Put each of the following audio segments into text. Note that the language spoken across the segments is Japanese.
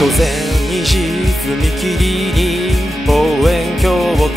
当然に沈みきりに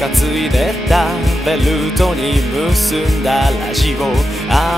担いでたベルトに結んだラジオ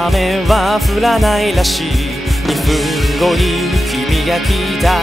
雨は降らないらしい2分後に君が来た。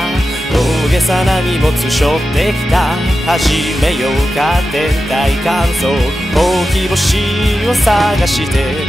大げさな荷物背負ってきた。始めようか天体観測大き星を探して。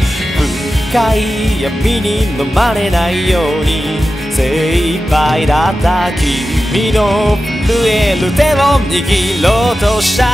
深い闇に飲まれないように精一杯だった君の震える手を握ろうとした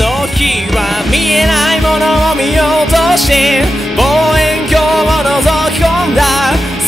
あの日は見えないものを見ようとして望遠鏡を覗き込んだ。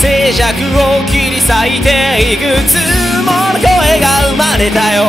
静寂を切り裂いていくつもの声が生まれたよ。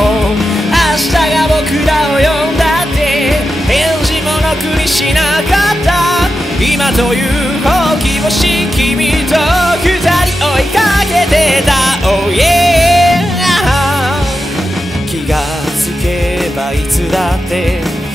明日が僕らを呼んだって返事もろくにしなかった。今というほうき星君と二人追いかけてた。Oh yeah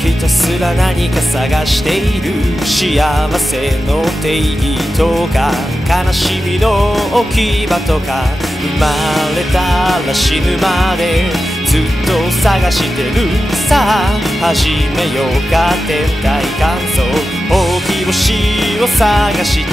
ひたすら何か探している。幸せの定義とか悲しみの置き場とか生まれたら死ぬまでずっと探してる。さあ始めようか天体観測大きい星を探して。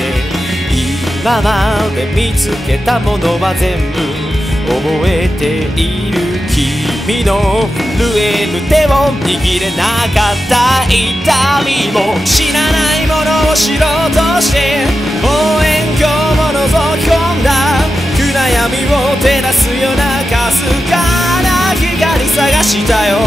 今まで見つけたものは全部。覚えている君の震える手を握れなかった痛みも知らないものを知ろうとして望遠鏡を覗き込んだ暗闇を照らすようなかすかな光探したよ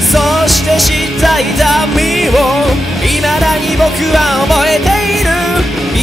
そして知った痛みを未だに僕は覚えている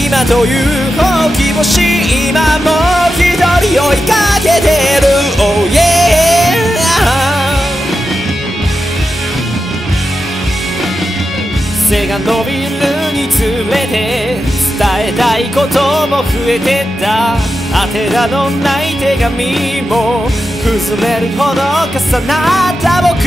今というほうき星今も一人背が伸びるにつれて伝えたいことも増えてった。宛名のない手紙も崩れるほど重なった僕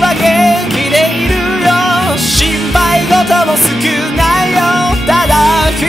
は元気でいるよ。心配事も少ないよ。ただ一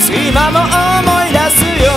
つ今も思い出すよ。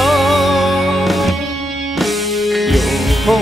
両方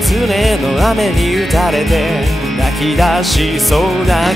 外れの雨に打たれて泣き出しそうな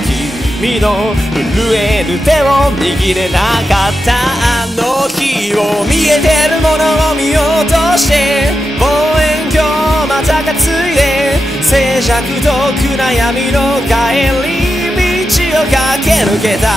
君の震える手を握れなかったあの日を見えてるものを見ようとして望遠鏡をまた担いで静寂と暗闇の帰り道を駆け抜けた。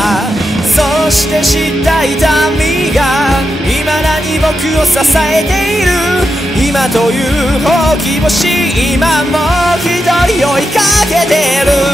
そして知った痛みが未だに僕を支えている。今というほうき星今も一人追いかけてる。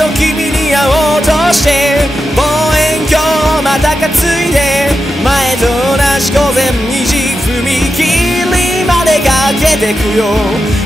度君に会おうとして望遠鏡をまた担いで前と同じ午前2時踏切までかけてくよ。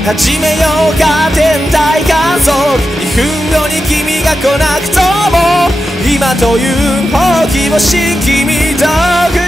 始めようか天体観測。2分後に君が来なくとも今というほうき星君と二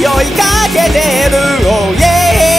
人追いかけてる。Oh yeah